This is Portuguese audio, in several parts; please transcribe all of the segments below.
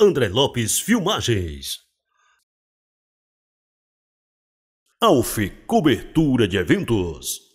André Lopes Filmagens. Alf Cobertura de Eventos.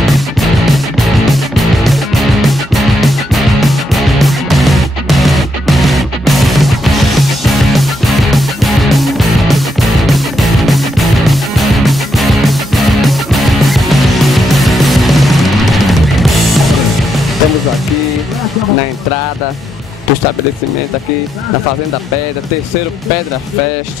Estabelecimento aqui na Fazenda Pedra, terceiro Pedra Fest,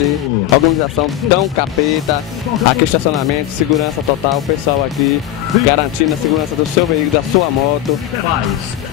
organização Dão Capeta, aqui estacionamento, segurança total, pessoal aqui garantindo a segurança do seu veículo, da sua moto.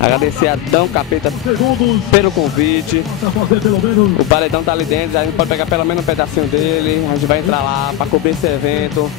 Agradecer a Dão Capeta pelo convite. O paredão tá ali dentro, a gente pode pegar pelo menos um pedacinho dele, a gente vai entrar lá para cobrir esse evento.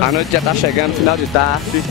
A noite já tá chegando, final de tarde.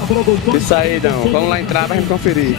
Isso aí, Dão, vamos lá entrar pra gente conferir.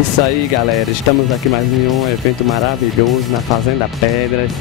Isso aí, galera, estamos aqui mais em um evento maravilhoso na Fazenda Pedras.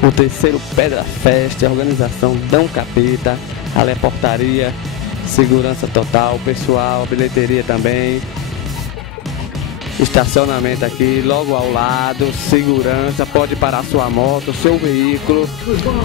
O terceiro Pedra Fest, a organização Dão Capeta, a portaria, segurança total, pessoal, bilheteria também. Estacionamento aqui, logo ao lado, segurança, pode parar sua moto, seu veículo.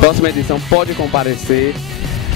Próxima edição pode comparecer.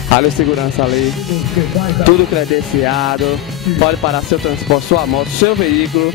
Ali o segurança ali, tudo credenciado, pode parar seu transporte, sua moto, seu veículo.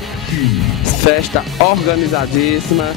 Festa organizadíssima.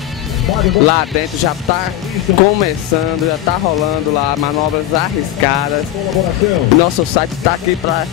Lá dentro já está começando, já está rolando lá manobras arriscadas. Nosso site está aqui para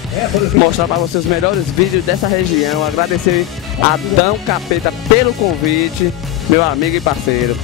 mostrar para vocês os melhores vídeos dessa região. Agradecer a Dão Capeta pelo convite, meu amigo e parceiro.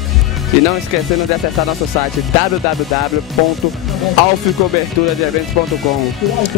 E não esquecendo de acessar nosso site www.alficoberturadeeventos.com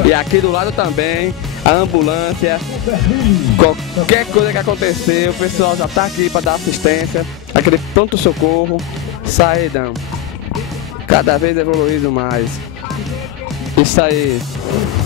E aqui do lado também a ambulância, qualquer coisa que acontecer, o pessoal já está aqui para dar assistência, aquele pronto socorro, saídão. Cada vez evoluído mais. Isso aí.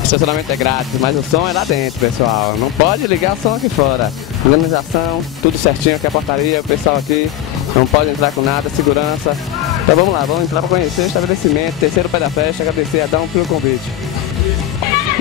Estacionamento é grátis, mas o som é lá dentro, pessoal. Não pode ligar som aqui fora. Organização, tudo certinho aqui a portaria, o pessoal aqui não pode entrar com nada, segurança. Então vamos lá, vamos entrar para conhecer o estabelecimento, terceiro pé da festa, agradecer a Dão pelo convite.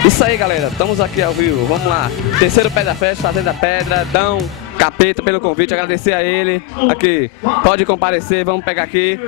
Isso aí, galera, estamos aqui ao vivo, vamos lá. Terceiro pé da festa, Fazenda Pedra, Dão, Capeta pelo convite, agradecer a ele. Aqui, pode comparecer, vamos pegar aqui.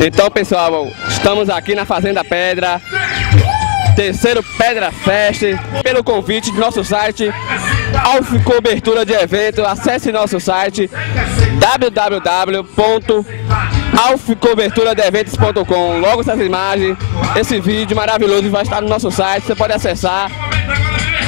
Então, pessoal, estamos aqui na Fazenda Pedra, terceiro Pedra Fest, pelo convite do nosso site, Alf Cobertura de Evento. Acesse nosso site www.alfcoberturadeeventos.com. Logo essas imagens, esse vídeo maravilhoso vai estar no nosso site, você pode acessar.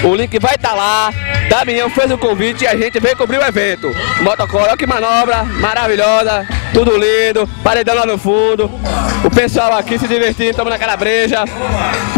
O link vai estar lá. Damião fez o convite e a gente veio cobrir o evento. Motocoro, que manobra maravilhosa, tudo lindo, paredão lá no fundo. O pessoal aqui se divertindo, estamos na calabreja.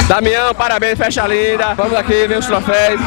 Damião, parabéns, festa linda. Vamos aqui ver os troféus.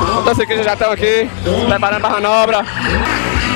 Os motociclistas já estão aqui, preparando para a manobra.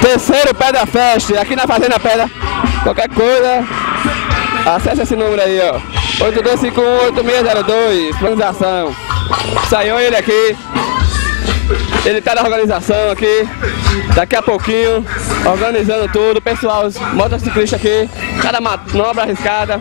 Terceiro Pedra Fest, aqui na Fazenda Pedra. Qualquer coisa, acesse esse número aí, ó. 8251-8602, organização. Saiu ele aqui. Ele tá na organização aqui. Daqui a pouquinho, organizando tudo. Pessoal, motociclista aqui. Cada manobra arriscada.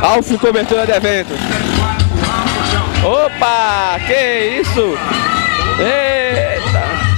Alf cobertura de evento. Opa! Que isso? Eita!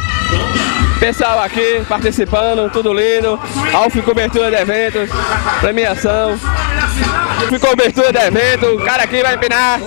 Pessoal aqui participando, tudo lindo. Alf cobertura de eventos, premiação. Cobertura de evento, o cara aqui vai empinar.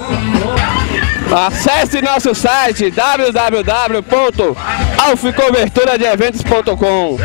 Acesse nosso site www.alfcoberturadeeventos.com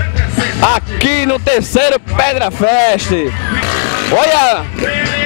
Aqui no terceiro Pedra Fest. Olha!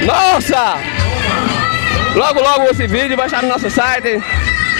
Nossa! Logo, logo esse vídeo vai estar no nosso site.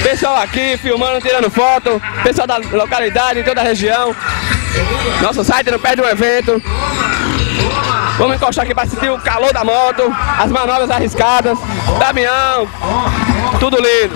Pessoal aqui filmando, tirando foto. Pessoal da localidade, toda a região. Nosso site não perde um evento. Vamos encostar aqui para sentir o calor da moto, as manobras arriscadas. Damião, tudo lindo.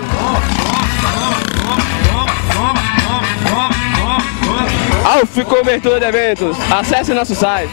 Alf Cobertura de Eventos. Acesse nosso site.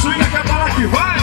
Swing a que vai,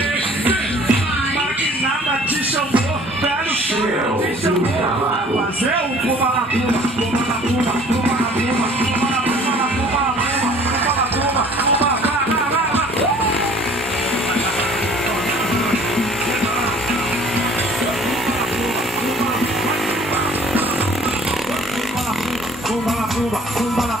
das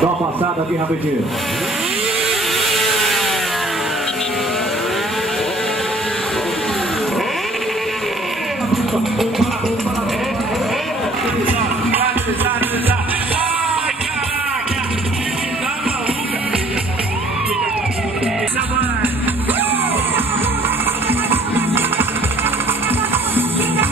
dá uma passada aqui rapidinho.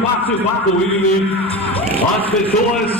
Participar do Willy as pessoas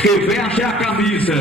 que vestem a camisa.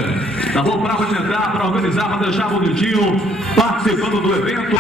Tá bom? Para apresentar, para organizar, para deixar bonitinho, participando do evento.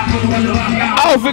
Alf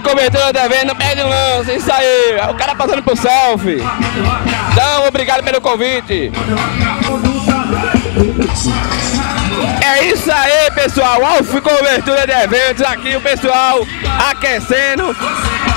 de evento, perde um lance, isso aí. O cara passando por selfie. Então, obrigado pelo convite. É isso aí, pessoal. Alf cobertura de eventos. Aqui o pessoal aquecendo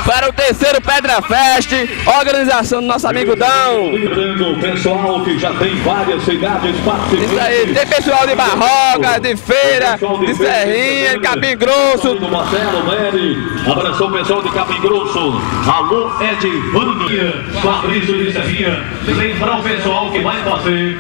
para o terceiro Pedra Fest. Organização do nosso amigo Dão. Lembrando o pessoal que já tem várias cidades participantes. Isso aí, tem pessoal de Barroca, de Feira, de Serrinha, de Capim Grosso. Do Marcelo Nery, abraçou o pessoal de Capim Grosso. Alô, Edvânia, Fabrício de Serrinha. Lembrar o pessoal que vai fazer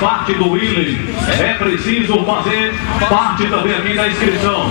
parte do Willy. É preciso fazer parte também aqui da inscrição.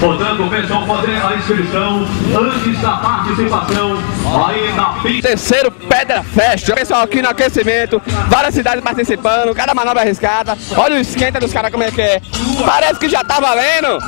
Portanto, o pessoal fazer a inscrição antes da participação aí na pista. Terceiro Pedra Fest. O pessoal aqui no aquecimento, várias cidades participando, cada manobra arriscada. Olha o esquenta dos caras como é que é. Parece que já tá valendo.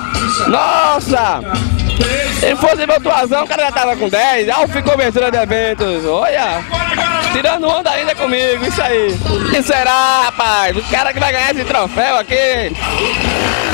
Nossa! Se fosse pontuação, o cara já tava com 10. Alfa cobertura de eventos. Olha, tirando onda ainda comigo, isso aí. Quem será, rapaz? O cara que vai ganhar esse troféu aqui.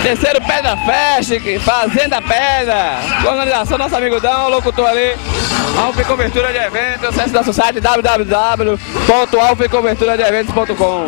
Terceiro Pedra Fest, Fazenda Pedra. Organização nosso amigo Dão, locutor ali. Alfa Cobertura de Eventos. Acesse nosso site www.alfacoberturadeeventos.com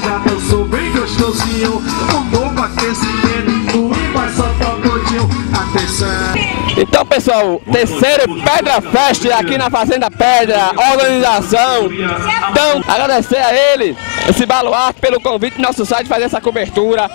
Já dançou bem gostosinho, um novo aquecimento e mais só tocodinho. Atenção. Então, pessoal, terceiro Pedra Fest aqui na Fazenda Pedra, organização. Então, agradecer a ele, esse baluarte, pelo convite do nosso site fazer essa cobertura.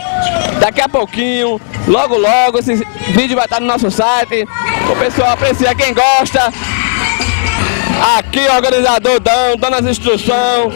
Daqui a pouquinho, logo logo, esse vídeo vai estar no nosso site. O pessoal aprecia quem gosta. Aqui organizador Dão, dando as instruções.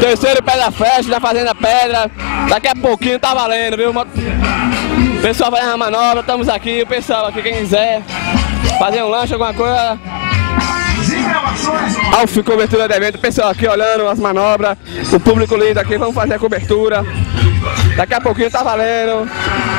Terceiro Pedra Fest da Fazenda Pedra. Daqui a pouquinho tá valendo, viu? Pessoal vai na manobra, estamos aqui. O pessoal aqui, quem quiser fazer um lanche, alguma coisa. Alf cobertura de evento, pessoal aqui olhando as manobras, o público lindo aqui, vamos fazer a cobertura. Daqui a pouquinho tá valendo.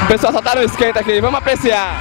O pessoal só tá no esquenta aqui, vamos apreciar.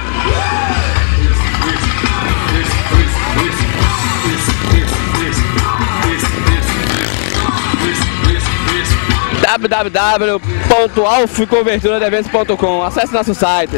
www.alfcoberturadeeventos.com Acesse nosso site.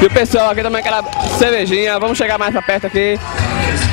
E o pessoal aqui também aquela cervejinha, vamos chegar mais pra perto aqui.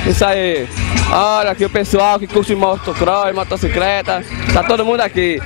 Isso aí. Olha aqui o pessoal que curte motocross, motocicleta, tá todo mundo aqui.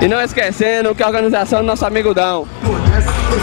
E não esquecendo que a organização do nosso amigo Dão.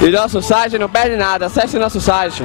E nosso site não perde nada, acesse nosso site.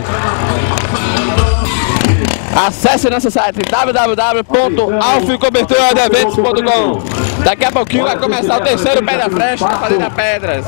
Acesse nosso site www.alficoberturadeeventos.com Daqui a pouquinho vai começar o terceiro Pedra Fresh da Fazenda Pedras.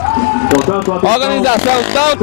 Organização tão...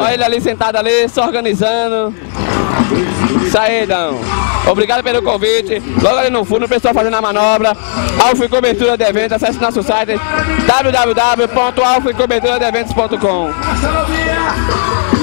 Olha ele ali sentado ali, se organizando. Isso aí, Dão. Obrigado pelo convite. Logo ali no fundo, o pessoal fazendo a manobra. Alfa Cobertura de Eventos. Acesse nosso site www.alfacoberturadeeventos.com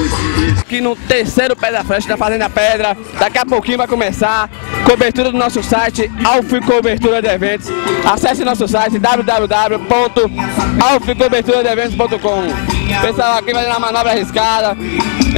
Aqui no terceiro Pedra Fresh da Fazenda Pedra. Daqui a pouquinho vai começar. Cobertura do nosso site, Alfa Cobertura de Eventos. Acesse nosso site www.alfacoberturadeeventos.com Pessoal aqui vai na manobra arriscada.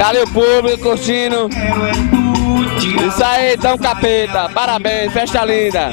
Ali o público curtindo. Isso aí, então capeta, parabéns, festa linda.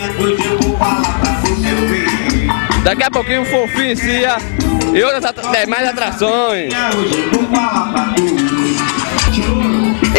Daqui a pouquinho fofinho cia e outras atra- demais atrações.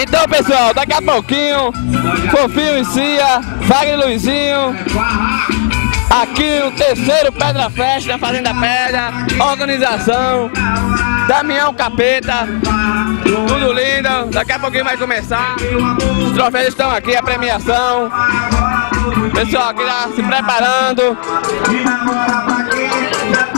Então pessoal, daqui a pouquinho, fofinho e cia, Wagner e Luizinho. Aqui o terceiro Pedra Fest da Fazenda Pedra, organização, Damião Capeta, tudo lindo, daqui a pouquinho vai começar. Os troféus estão aqui, a premiação. Pessoal aqui tá se preparando.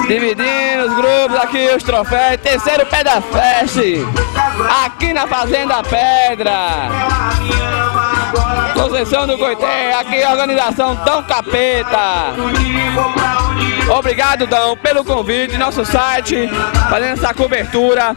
Dividindo os grupos aqui, os troféus. Terceiro Pedra Fest. Aqui na Fazenda Pedra. Conceição do Coité, aqui a organização Dão Capeta. Obrigado, Dão, pelo convite, nosso site, fazendo essa cobertura.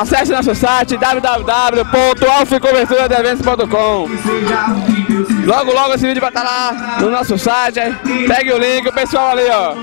Acesse nosso site www.alficoberturadeeventos.com Logo, logo esse vídeo vai estar lá no nosso site. Pegue o link, o pessoal ali, ó.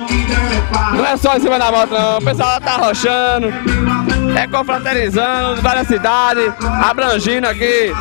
Não é só em cima da moto, não. O pessoal tá arrochando, é confraternizando, várias cidades, abrangindo aqui.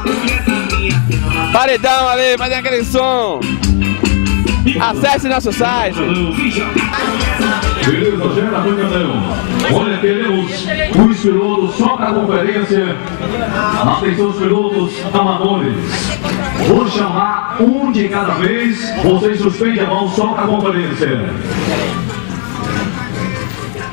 Paredão ali, fazendo aquele som. Acesse nosso site. Beleza, Gera Pancadão. Olha, teremos os pilotos só para a conferência. Atenção, os pilotos amadores. Vou chamar um de cada vez. Vocês suspendem a mão só para a conferência.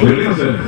Beleza?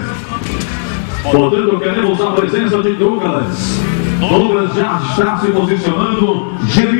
Portanto, queremos a presença de Douglas. Douglas já está se posicionando.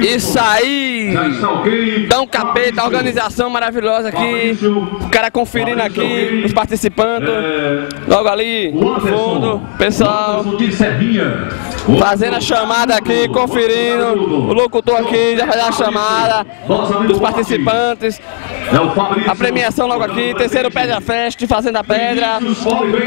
Isso aí! Já está ok. Dão capeta, organização maravilhosa aqui. O cara conferindo aqui, os participantes. É, Logo ali, no fundo, pessoal. Fazendo a chamada aqui, conferindo. O locutor aqui já faz a chamada dos participantes. É. A premiação logo aqui, terceiro Pedra Fest, Fazenda Pedra.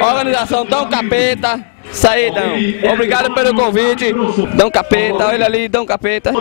Organização Dão Capeta. Isso aí, Dão. Obrigado pelo convite. Dão Capeta, olha ali, Dão Capeta.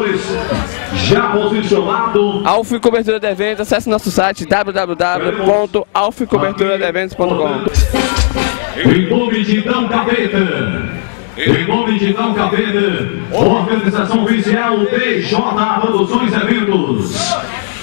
Já posicionado. Alf Cobertura de Eventos, acesse nosso site www.alfcoberturadeeventos.com Em nome de Dão Capeta. Em nome de Não Capeta, Organização Oficial TJ Produções Eventos.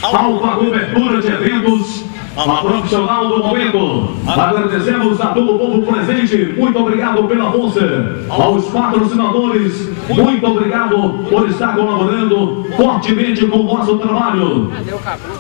Alfa Cobertura de Eventos, a profissional do momento. Agradecemos a todo o povo presente. Muito obrigado pela força. Aos patrocinadores, muito obrigado por estar colaborando fortemente com o nosso trabalho.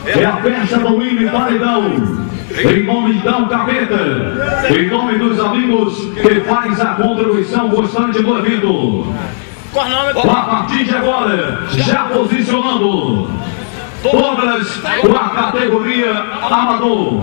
É a festa do Willy Paredão. Em nome Dão Capeta, em nome dos amigos que faz a contribuição constante do evento. A partir de agora, já posicionando. Douglas com a categoria Amador.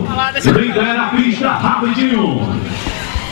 Lidera a pista rapidinho.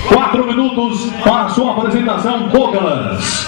Quatro minutos para a sua apresentação, Douglas.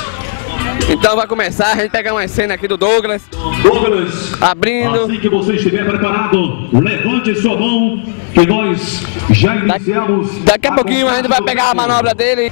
Então vai começar, a gente pega uma cena aqui do Douglas, Douglas, abrindo. assim que você estiver preparado, levante sua mão que nós já iniciamos. Daqui a pouquinho a gente vai pegar a manobra dele.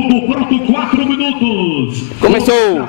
Tudo pronto, quatro minutos. Começou. No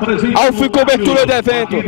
Cobertura de rádio, Evento.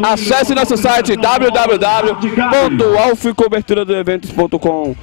do- Acesse nosso site www.alficoberturadoeventos.com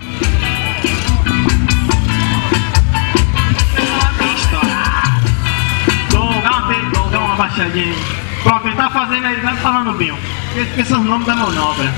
Dom, dá uma, pe- dom, dá uma baixadinha. aí. Pronto, ele tá fazendo aí, vai falando binho. Esqueça os nomes da manobra.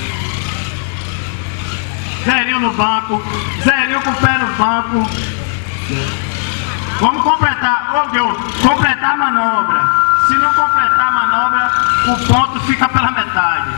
Zerinho no banco, Zerinho com o pé no banco. Vamos completar, ô Deus, completar a manobra. Se não completar a manobra, o ponto fica pela metade.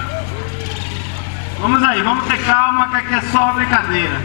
Vamos aí, vamos ter calma, que aqui é só brincadeira.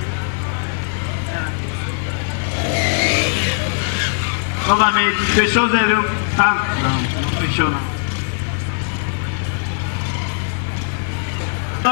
Novamente, fechou o Zerinho? Tá? Não, não fechou não.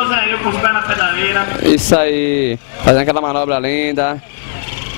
O Zerinho com os pés na pedaleira. Isso aí, fazendo aquela manobra linda.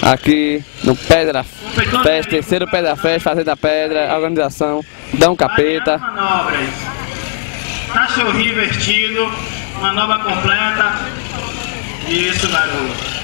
Aqui no Pedra Fest, terceiro Pedra Fest, Fazenda Pedra, organização, Dão Capeta. Manobras. Cachorrinho invertido, manobra completa. Isso, garoto.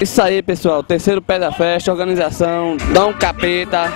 Isso aí, pessoal, terceiro Pedra Fest, organização, Dão Capeta.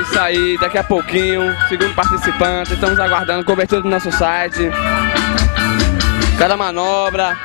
Isso aí, daqui a pouquinho, segundo participante, estamos aguardando cobertura do nosso site. Cada manobra.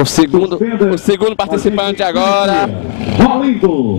O segundo, o segundo participante agora.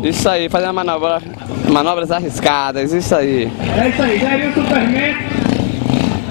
Isso aí, fazendo manobra, manobras arriscadas, isso aí. É isso aí, Zerinho Superman.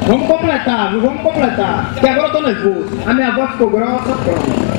Vamos completar, viu? Vamos completar. Porque agora eu tô nervoso. A minha voz ficou grossa, pronto.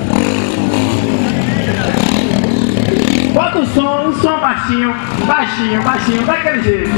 Bota o som, um som baixinho, baixinho, baixinho, daquele jeito.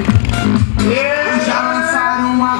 Já lançaram uma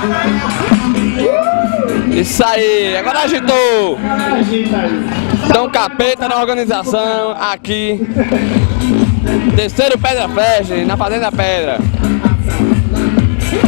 Isso aí, agora agitou. Dão Capeta na organização, aqui. Terceiro Pedra Fest, na Fazenda Pedra.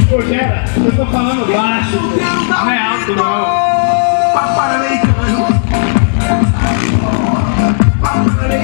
Ô, Gera, eu tô falando baixo. Não é alto, não.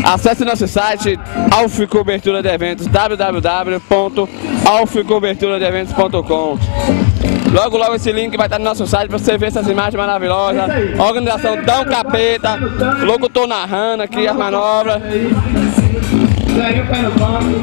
Acesse nosso site Alf Cobertura de Eventos, www.alfcoberturadeeventos.com Logo, logo esse link vai estar no nosso site para você ver essas imagens maravilosas. Organização Dão Capeta, locutor narrando aqui as manobras. Zerinho pé no banco.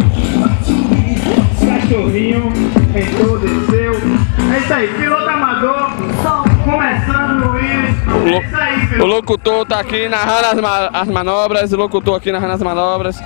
Cachorrinho, entrou, desceu. É isso aí, piloto amador. Começando Willis. É isso aí, O piloto. locutor tá aqui narrando as, ma- as manobras, o locutor aqui narrando as manobras.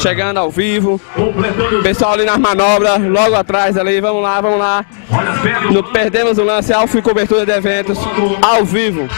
Chegando ao vivo. Pessoal ali nas manobras, logo atrás ali, vamos lá, vamos lá. Não perdemos o lance, Alfa e cobertura de eventos, ao vivo.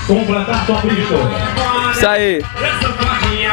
Isso aí.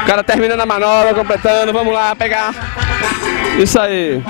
O cara terminando a manobra, completando, vamos lá, pegar. Isso aí.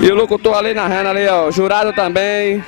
E o locutor ali narrando ali, ó, jurado também.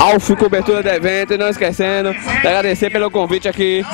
Alfa e cobertura de evento, e não esquecendo de agradecer pelo convite aqui.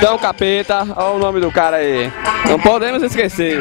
Dão Capeta, olha o nome do cara aí. Não podemos esquecer.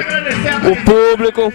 O público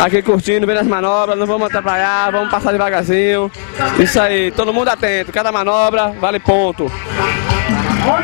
aqui curtindo, vendo as manobras, não vamos atrapalhar, vamos passar devagarzinho. Isso aí, todo mundo atento, cada manobra vale ponto.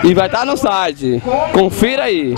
E vai estar no site. Confira aí.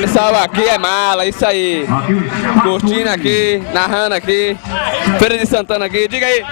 Pessoal, aqui é mala, isso aí. Curtindo aqui, narrando aqui. Feira de Santana aqui, diga aí.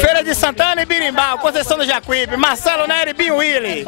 Feira de Santana e Birimbau, Conceição do Jacuípe, Marcelo Nery e Binho Willi.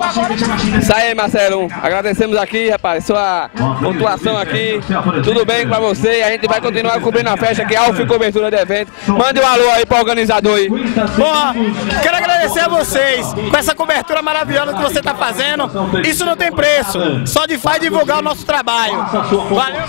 Isso aí, Marcelo. Agradecemos aqui, rapaz, sua pontuação aqui. Tudo bem com você? A gente vai continuar cobrindo a festa aqui, Alfa e Cobertura de Evento. Mande um alô aí pro organizador aí. Bom, quero agradecer a vocês com essa cobertura maravilhosa maravilhosa que você está fazendo. Isso não tem preço. Só de faz divulgar o nosso trabalho. Valeu,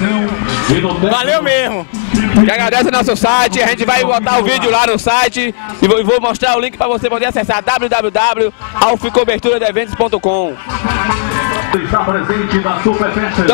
valeu mesmo. Que agradece nosso site, a gente vai botar o vídeo lá no site e vou, vou mostrar o link para você poder acessar www.alficoberturadeeventos.com Está presente na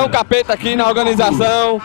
um capeta aqui na organização.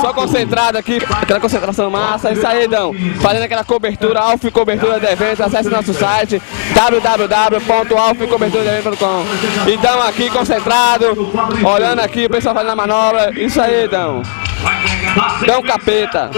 Só concentrado aqui, aquela concentração massa, isso aí, Dão. Fazendo aquela cobertura, Alf Cobertura de Eventos, acesse nosso site www.alfcoberturadeeventos.com Então aqui concentrado, olhando aqui o pessoal fazendo a manobra, isso aí, Dão. Dão Capeta.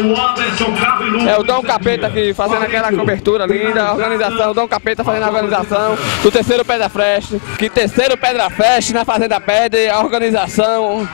É o Dom Capeta aqui fazendo aquela cobertura linda, a organização, Dom Capeta fazendo a organização do terceiro Pedra Fest, que terceiro Pedra Fest na Fazenda Pedra, a organização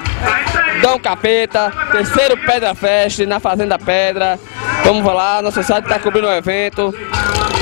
Dom Capeta, terceiro Pedra Fest na Fazenda Pedra. Vamos lá, nosso site está cobrindo o evento.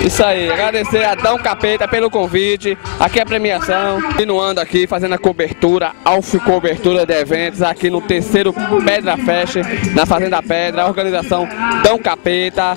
Isso aí, agradecer a Dom Capeta pelo convite. Aqui é a premiação. Continuando aqui, fazendo a cobertura, Alf Cobertura de Eventos, aqui no terceiro Pedra Fest, na Fazenda Pedra, a organização Dom Capeta.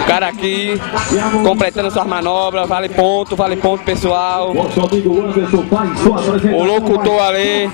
O cara aqui, completando suas manobras, vale ponto, vale ponto pessoal. O locutor ali.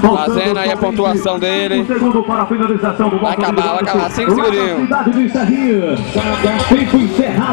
Fazendo aí a pontuação dele. Vai acabar, vai acabar, cinco segundinhos. Tempo encerrado.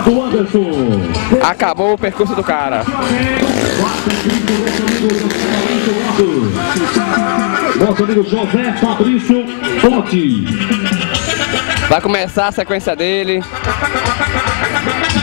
Acabou o percurso do cara. Nosso amigo José Fabrício Ponte. Vai começar a sequência dele.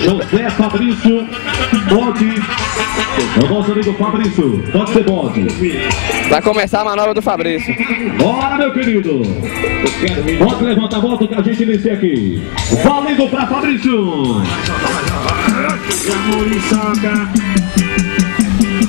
José Fabrício Ponte. É o nosso amigo Fabrício. Pode ser Ponte. Vai começar a manobra do Fabrício. Bora, meu querido. Pode levantar a moto que a gente inicia aqui. Valendo para Fabrício.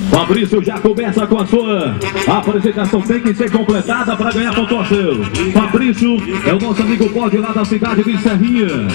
Fabrício já começa com a sua apresentação. Tem que ser completada para ganhar pontuação. Fabrício é o nosso amigo Pode lá da cidade de Serrinha.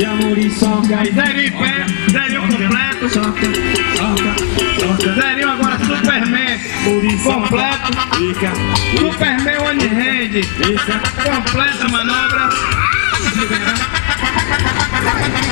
Zerinho pé, zerinho completo. Zerinho agora Superman completo. Superman one hand. Completa a manobra.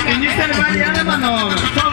Ele variando a só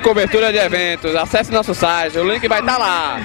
Cobertura de Eventos. Acesse nosso site, o link vai estar lá.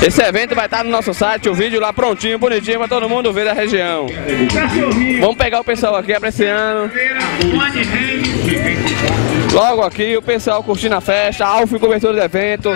Esse evento vai estar no nosso site, o vídeo lá prontinho, bonitinho, para todo mundo ver da região. Vamos pegar o pessoal aqui apreciando. Logo aqui, o pessoal curtindo a festa, Alf Cobertura de Evento.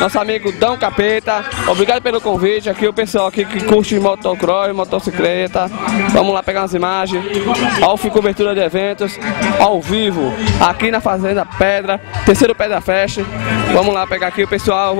Nosso amigo Dão Capeta. Obrigado pelo convite. Aqui o pessoal aqui que curte motocross, motocicleta. Vamos lá pegar umas imagens. Alf Cobertura de Eventos, ao vivo, aqui na Fazenda Pedra, terceiro Pedra Fest. Vamos lá pegar aqui o pessoal.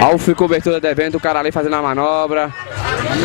Alf Cobertura de Evento, o cara ali fazendo a manobra.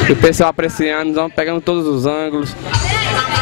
E o pessoal apreciando, vamos pegando todos os ângulos.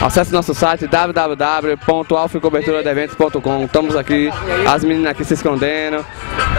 Acesse nosso site www.alficoberturadeeventos.com. Estamos aqui, as meninas aqui se escondendo.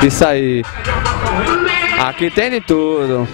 Isso aí. Aqui tem de tudo.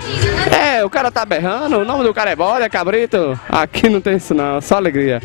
É, o cara tá berrando, o nome do cara é Bora, é Cabrito. Aqui não tem isso não, só alegria.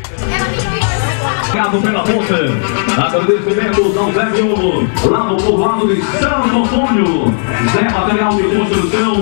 Obrigado pela ponta. Agradecimentos ao Zé Miolo, lá no povoado de Santo Antônio. Zé Material de Construção,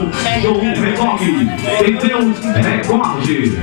do Reboque. Em Deus, recorde.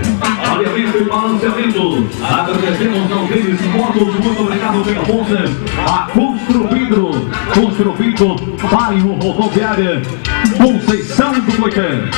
Alinhamento e balanceamento. Agradecemos aos deles motos. Muito obrigado pela ponta. A Construvidro. Construvidro, bairro rodoviária. Conceição do Coitã.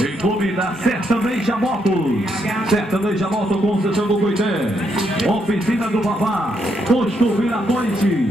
Em nome da Sertaneja Motos, Sertaneja Moto Conceição do Coité, Oficina do Babá, Posto Viracoite,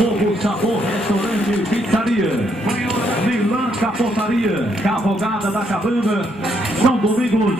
Novo Sabor Restaurante Pizzaria, Milan Capotaria, Cavalgada da Cabana, São Domingos,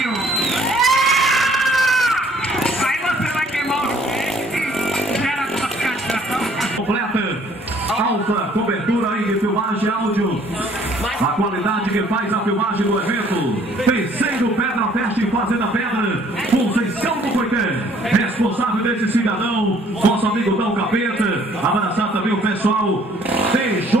Responsável desse cidadão, nosso amigo Dão Capeta. Abraçar também o pessoal TJ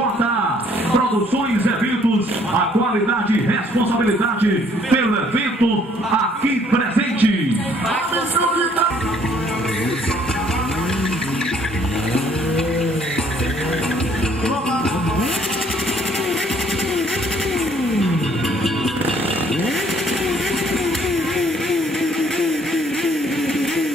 Produções Eventos. A qualidade e responsabilidade pelo evento aqui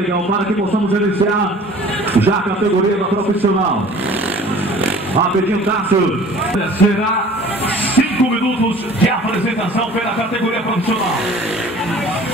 Legal, para que possamos iniciar já a categoria da profissional. Rapidinho, Tasso. Será cinco minutos de apresentação pela categoria profissional.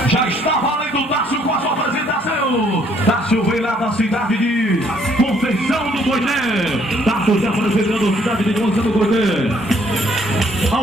Já está valendo o Tássio com a sua apresentação. Tássio vem lá da cidade de Conceição do Coité. Tássio já apresentando cidade de Conceição do Coité.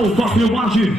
Alta filmagem,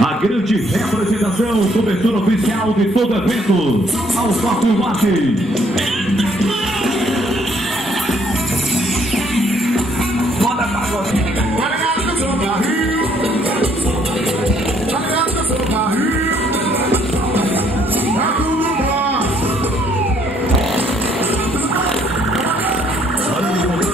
a grande representação, cobertura oficial de todo evento. Alta filmagem. Tássio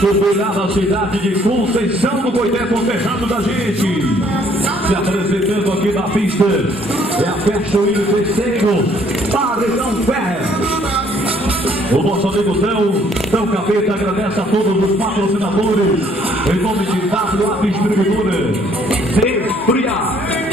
da cidade de Conceição do Coité, conterrâneo da gente. Se apresentando aqui na pista, é a Festa William terceiro, Paredão Ferre. O nosso amigo Tão, Tão Capeta agradece a todos os patrocinadores, em nome de WA Distribuidora, Zefria,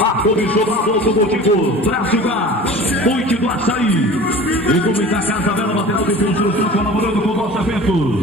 Ar-Condicionado Automotivo, Brasil Gás, Ponte do Açaí, e nome da Casa Bela Material de Construção, colaborando com o nosso evento.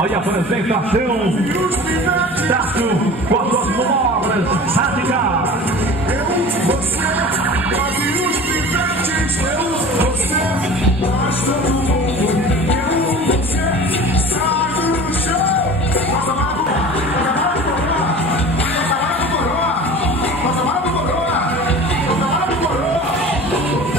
Olha a apresentação,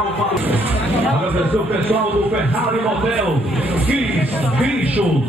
Agradecer o pessoal do Ferrari Motel, Cris, Christians,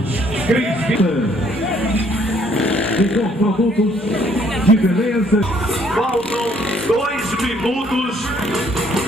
Cris, e com produtos de beleza. Faltam dois minutos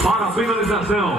para a finalização.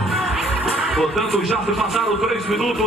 Portanto, já se passaram três minutos.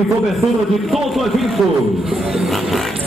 E cobertura de todo o evento.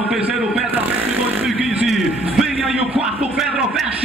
Oficial terceiro Pedra Fest 2015. Vem aí o quarto Pedra Fest.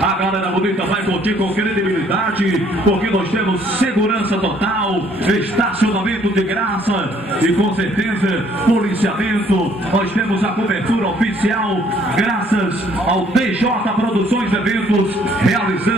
A galera bonita vai curtir com credibilidade, porque nós temos segurança total, estacionamento de graça e com certeza policiamento. Nós temos a cobertura oficial, graças ao TJ Produções Eventos, realizando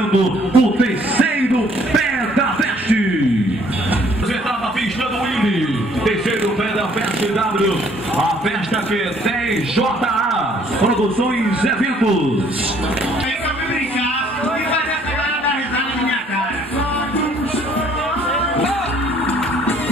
da risada na minha cara.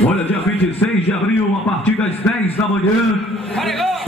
Olha, dia 26 de abril, a partir das 10 da manhã,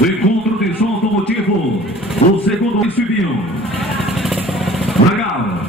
encontro de som automotivo, o segundo Civinho. Legal.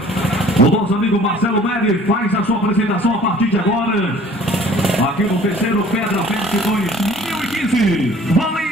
O nosso amigo Marcelo Meli faz a sua apresentação a partir de agora, aqui no terceiro Pedra Fest 2015. Valendo,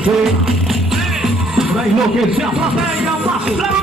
enlouquecer, pra enlouquecer a plateia, Marcelo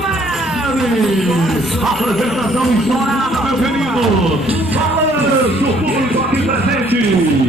Neves! Apresentação estourada, meu querido! Balanço, público aqui presente!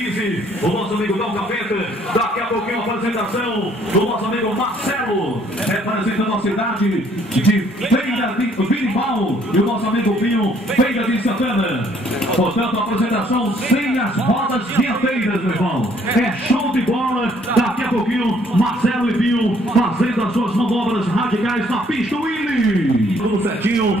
Do nosso amigo Marcelo, representando a cidade de Feira de Virimal. E o nosso amigo Pinho, Feira de Santana. Portanto, a apresentação sem as rodas dianteiras, meu irmão. É show de bola. Daqui a pouquinho, Marcelo e Pinho fazendo as suas manobras radicais na pista Willy. Tudo certinho.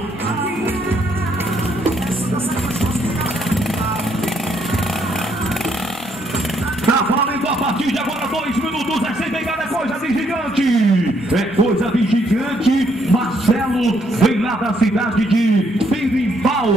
Partir de agora, dois minutos. É sem pegada, é coisa de gigante. É coisa de gigante. Marcelo vem lá da cidade de Birimbau.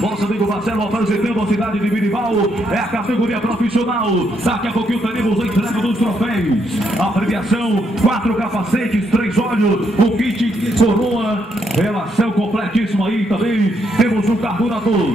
Nosso amigo Marcelo apresentando a cidade de Birimbau. É a categoria profissional. Daqui a pouquinho teremos a entrega dos troféus. A premiação: quatro capacetes, três olhos, o kit coroa. Relação completíssima aí também. Temos um carburador.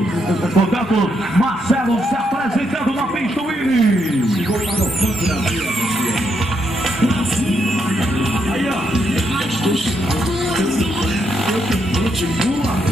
Portanto, Marcelo se apresentando na pista Willy. Aí,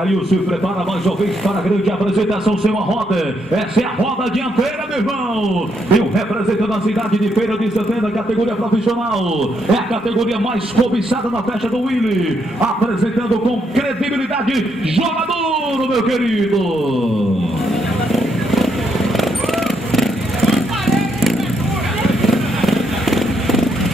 Caio se prepara mais uma vez para a grande apresentação seu a roda. Essa é a roda dianteira, meu irmão. E o da cidade de Feira de Santana, categoria profissional. É a categoria mais cobiçada na festa do Willi. Apresentando com credibilidade, jogador, meu querido.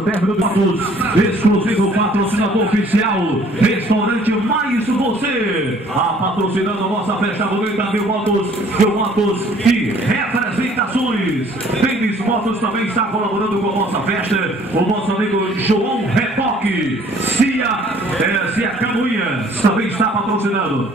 Dos votos. Exclusivo patrocinador oficial. Restaurante Mais Você. A patrocinando a nossa festa bonita. Mil votos, mil votos e representações. Denis Motos também está colaborando com a nossa festa. O nosso amigo João Retoque. Cia, é, Cia Camuinha também está patrocinando.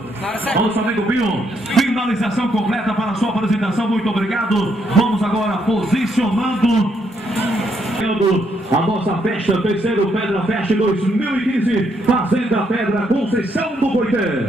Nosso amigo Binho. Finalização completa para a sua apresentação. Muito obrigado. Vamos agora posicionando a nossa festa, terceiro Pedra Fest 2015, Fazenda Pedra, Conceição do Coité.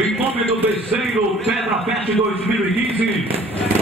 Em nome do terceiro Pedra Fest 2015,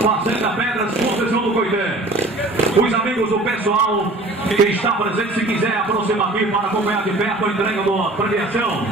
Fazenda Pedras, Conceição do Coité. Os amigos do pessoal que está presente, se quiser aproximar aqui para acompanhar de perto a entrega da premiação.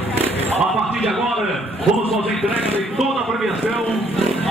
A partir de agora, vamos fazer entrega de toda a premiação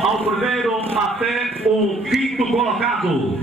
ao primeiro até o quinto colocado.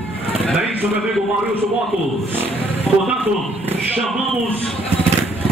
É isso, meu amigo Maurício Motos. Portanto, chamamos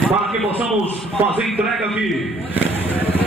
para que possamos fazer entrega aqui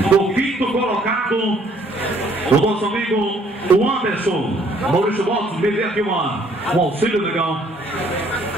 do quinto colocado, o nosso amigo o Anderson. Maurício Motos, me dê aqui uma, um auxílio legal.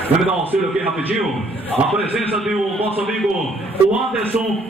Vai me dar um auxílio aqui rapidinho. A presença do nosso amigo o Anderson.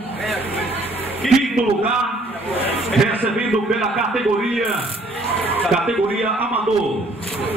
Quinto lugar, recebendo pela categoria categoria amador.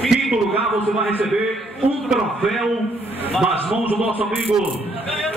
Quinto lugar, você vai receber um troféu nas mãos do nosso amigo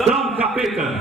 Dão Capeta.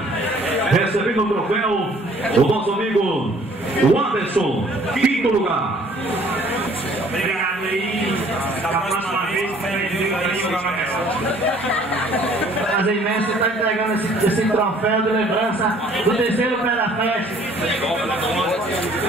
Recebendo o troféu, o nosso amigo Anderson. Quinto lugar. Obrigado aí. Da próxima vez, mais Prazer imenso estar entregando esse, esse troféu de lembrança do terceiro pé da festa.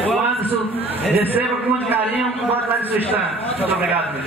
O Anderson, receba com muito carinho, boa tarde sua estante. Muito obrigado.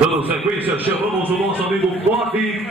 Dando sequência, chamamos o nosso amigo Bob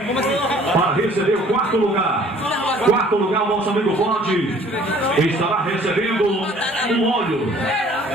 para receber o quarto lugar. Quarto lugar, o nosso amigo Bob estará recebendo um óleo.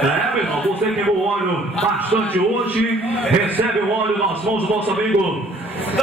É, meu irmão, você queimou óleo bastante hoje, recebe o óleo nas mãos do nosso amigo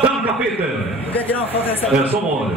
Dan Capeta. É só um óleo.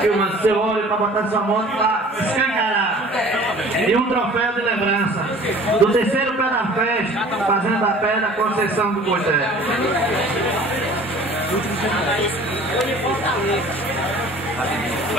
Filma seu olho para botar sua moto para escancarar. E um troféu de lembrança do terceiro pé da festa, Fazenda da Pedra, Conceição do Coité.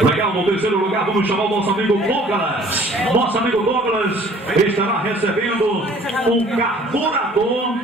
Legal, no terceiro lugar, vamos chamar o nosso amigo Douglas. Nosso amigo Douglas estará recebendo um carburador,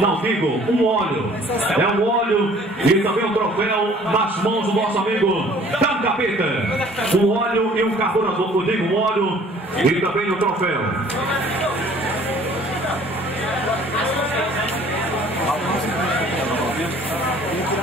não digo, um óleo. É um óleo e também um troféu nas mãos do nosso amigo Dan Capeta. Um óleo e um carburador, eu digo um óleo e também um troféu.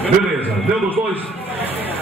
Beleza, deu dos dois.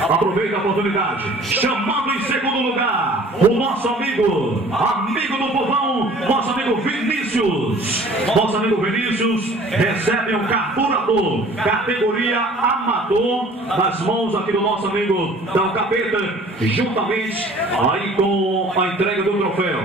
Aproveita a oportunidade. Chamando em segundo lugar o nosso amigo, amigo do povão, nosso amigo Vinícius. Nosso amigo Vinícius recebe um carburador, categoria amador, nas mãos aqui do nosso amigo Dal Capeta, juntamente aí com a entrega do troféu.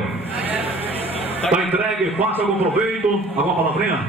Tá entregue, faça algum proveito. Alguma palavrinha?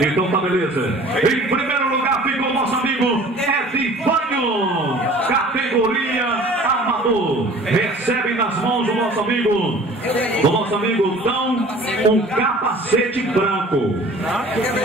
Então tá beleza. Em primeiro lugar fica o nosso amigo Categoria amador. Recebe nas mãos do nosso amigo, do nosso amigo Dão, um capacete branco.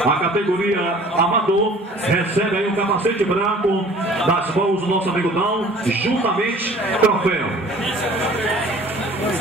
A categoria amador recebe aí um capacete branco nas mãos do nosso amigo Dão, juntamente troféu.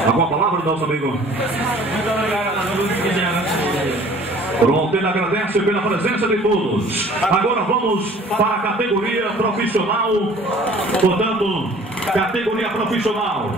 Alguma palavra, nosso amigo? Fronteira agradece pela presença de todos. Agora vamos para a categoria profissional. Portanto, categoria profissional.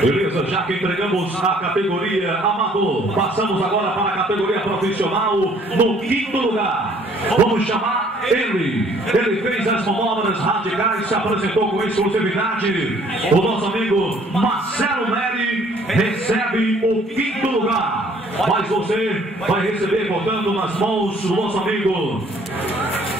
Beleza, já que entregamos a categoria amador, passamos agora para a categoria profissional no quinto lugar. Vamos chamar ele. Ele fez as manobras radicais, se apresentou com exclusividade. O nosso amigo Marcelo Neri recebe o quinto lugar. Mas você vai receber, portanto, nas mãos do nosso amigo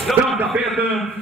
Dan Capeta,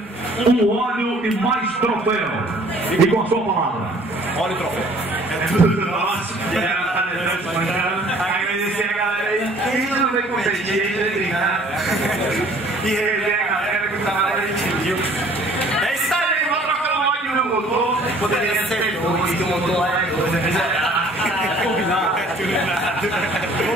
um óleo e mais troféu. E com a sua palavra. Olha o troféu. Nossa, agradecer a galera aí que não veio competir, veio treinar. E rever a galera que tava lá e a gente viu. É isso aí, vou trocar um óleo no meu motor. Poderia ser dois, que o motor lá é dois.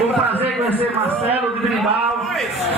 Um prazer conhecer Marcelo de Brindal.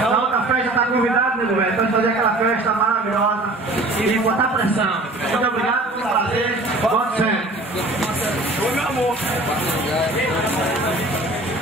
Na outra festa está convidado, né, velho? Para fazer aquela festa maravilhosa e botar pressão. Muito obrigado pelo prazer. Volte sempre.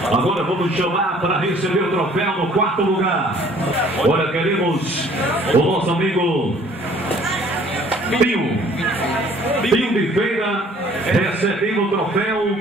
Agora vamos chamar para receber o troféu no quarto lugar. Olha, queremos o nosso amigo Pinho. Pinho de Feira recebendo o troféu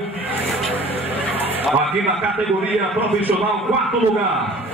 aqui na categoria profissional, quarto lugar.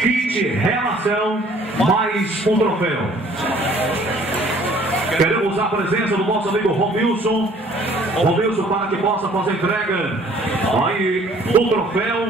Kit Relação, mais um troféu. Queremos a presença do nosso amigo Romilson. Romilson para que possa fazer entrega aí do troféu,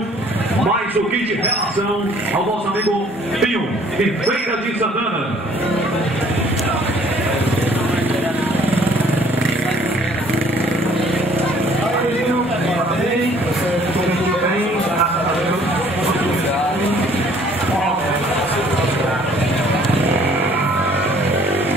mais o kit relação ao nosso amigo Pinho, de Feira de Santana.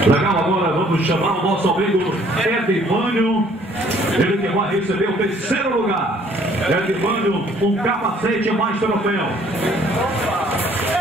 Legal, agora vamos chamar o nosso amigo Edivânio. Vai receber o terceiro lugar. Edivânio, um capacete mais troféu.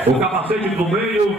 O capacete do meio,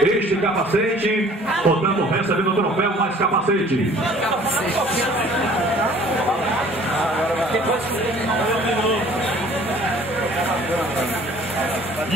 este capacete, portanto, recebendo o troféu mais capacete.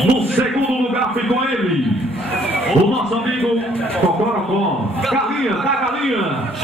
No segundo lugar ficou ele, o nosso amigo Cocorocó.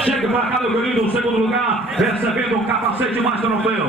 Chega pra cá, meu querido, no segundo lugar, recebendo o capacete mais troféu.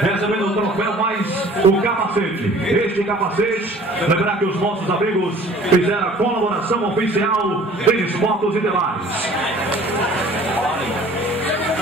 Recebendo o troféu mais o capacete. Este capacete, lembrar que os nossos amigos fizeram a colaboração oficial deles, motos e demais.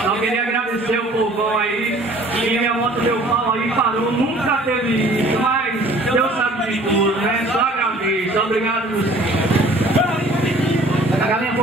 Só queria agradecer o povão aí, que minha moto deu pau aí, parou, nunca teve mas Deus sabe de tudo, né? Só agradeço, obrigado.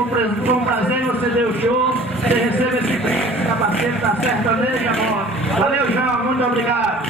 Foi um prazer, você deu show. Você recebe esse capacete da sertaneja, amor. Valeu, João, muito obrigado.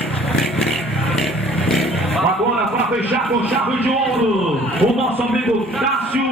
Agora, para fechar com chave de ouro, o nosso amigo Cássio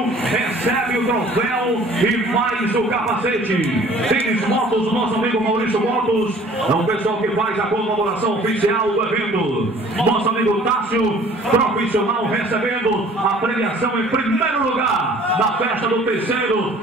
recebe troféu e mais o capacete. Tênis Motos, nosso amigo Maurício Motos, é o pessoal que faz a comemoração oficial do evento. Nosso amigo Tássio, profissional, recebendo a premiação em primeiro lugar da festa do terceiro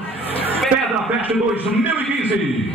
Pedra Fest 2015.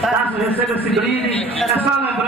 Tássio, receba esse brinde. É só foi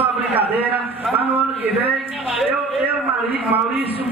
só brincadeira. Mas no ano que vem, eu, eu Maurício,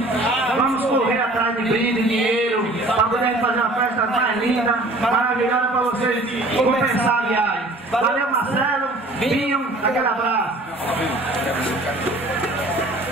vamos correr atrás de brinde, dinheiro, para poder fazer uma festa mais linda, maravilhosa para vocês compensar a viagem. Valeu, Marcelo, Binho, aquele abraço.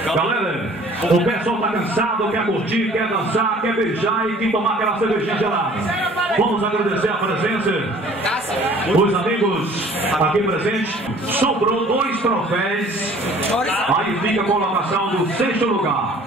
Galera, o pessoal tá cansado, quer curtir, quer dançar, quer beijar e quer tomar aquela cervejinha gelada. Vamos agradecer a presença dos amigos aqui presentes. Sobrou dois troféus. Aí fica a colocação do sexto lugar.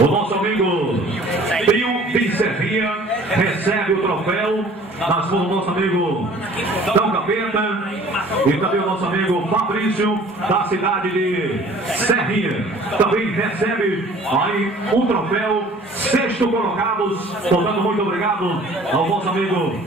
O nosso amigo Pio Serrinha recebe o troféu nas mãos do nosso amigo Dão Capeta e também o nosso amigo Fabrício da cidade de Serrinha. Também recebe aí um troféu, sexto colocados. Portanto, muito obrigado ao nosso amigo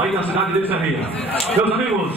aí da cidade de Serrinha. Meus amigos,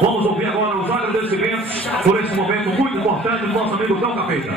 vamos ouvir agora os agradecimentos por esse momento muito importante do nosso amigo Dão Capeta.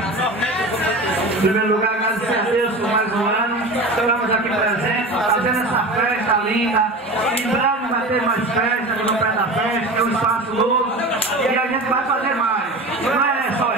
Em primeiro lugar, agradecer a Deus por mais um ano. Estamos aqui presentes, fazendo essa festa linda. Em breve vai ter mais festa no pé da festa, é um espaço novo. E a gente vai fazer mais. Não é só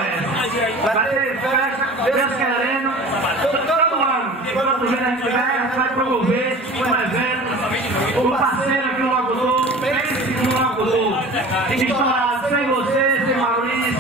gente tiver, a gente vai promover um evento. O parceiro aqui no locutor, pense no locutor. Estourado, sem você, sem Maurício,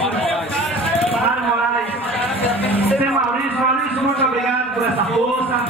Mário Moraes, sem Maurício. Maurício, muito obrigado por essa força.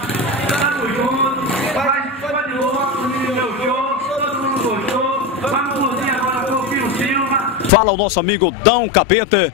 Tamo junto. Vai, foi de boa, o meu show, todo mundo gostou. Vamos curtir agora com o Silva. Fala o nosso amigo Dão Capeta,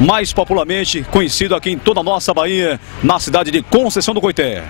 mais popularmente conhecido aqui em toda a nossa Bahia, na cidade de Conceição do Coité.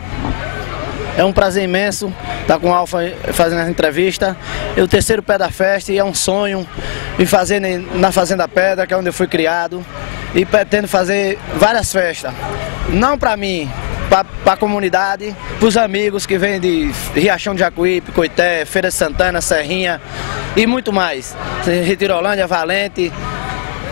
É um prazer imenso estar com o Alfa fazendo essa entrevista. É o terceiro pé da festa e é um sonho me fazer na Fazenda Pedra, que é onde eu fui criado, e pretendo fazer várias festas. Não para mim, para a comunidade, para os amigos que vêm de Riachão de Jacuípe, Coité, Feira de Santana, Serrinha e muito mais. Retirolândia, Valente.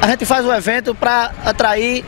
A gente faz o evento para atrair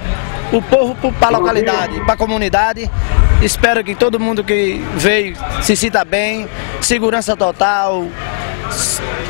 o povo para a localidade, para a comunidade. Espero que todo mundo que veio se sinta bem, segurança total,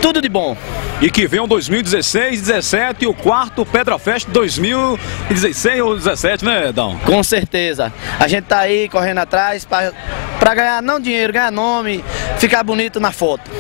tudo de bom. E que venham 2016, 17 e o quarto Pedra Fest 2016 ou 17, né, Dão? Com certeza. A gente tá aí correndo atrás para ganhar não dinheiro, ganhar nome, ficar bonito na foto.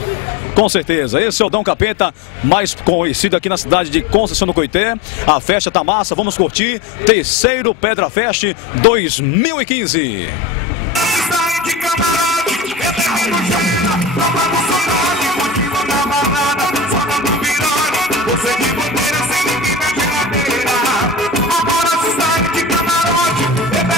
Com certeza. Esse é o Dão Capeta, mais conhecido aqui na cidade de Conceição do Coité. A festa tá massa, vamos curtir. Terceiro Pedra Fest 2015.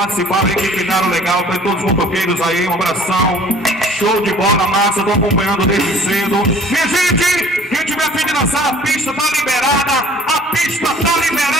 Participaram e que ficaram legal, pra todos os motoqueiros aí, um abração. Show de bola, massa, tô acompanhando desde cedo. Minha gente, quem tiver fim de dançar, a pista tá liberada, a pista tá liberada,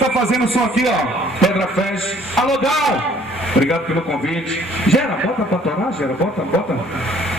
está fazendo som aqui, ó. Pedra Fest. Alô, Gal! Obrigado pelo convite. Gera, bota pra torar, Gera, bota, bota.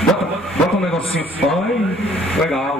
Bota, bota um negocinho. Ai, legal.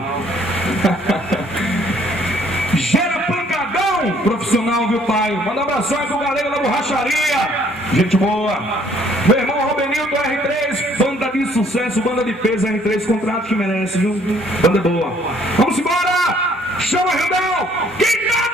Gera pancadão, profissional, viu, pai? Manda abrações pro galera da borracharia. Gente boa. Meu irmão Robinildo, R3, banda de sucesso, banda de peso R3, contrato que merece, viu? Banda boa. Vamos embora! Chama, Rildão! Quem tá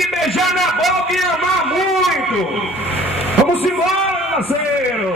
que beijar na boca e amar muito. Vamos embora, parceiro!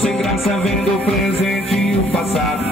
sem graça vendo o presente e o passado,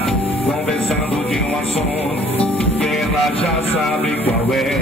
conversando de um assunto que ela já sabe qual é.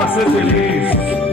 para ser feliz.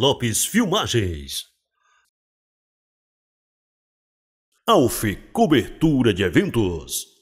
Lopes Filmagens. Alf Cobertura de Eventos.